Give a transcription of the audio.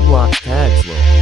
Roblox tags will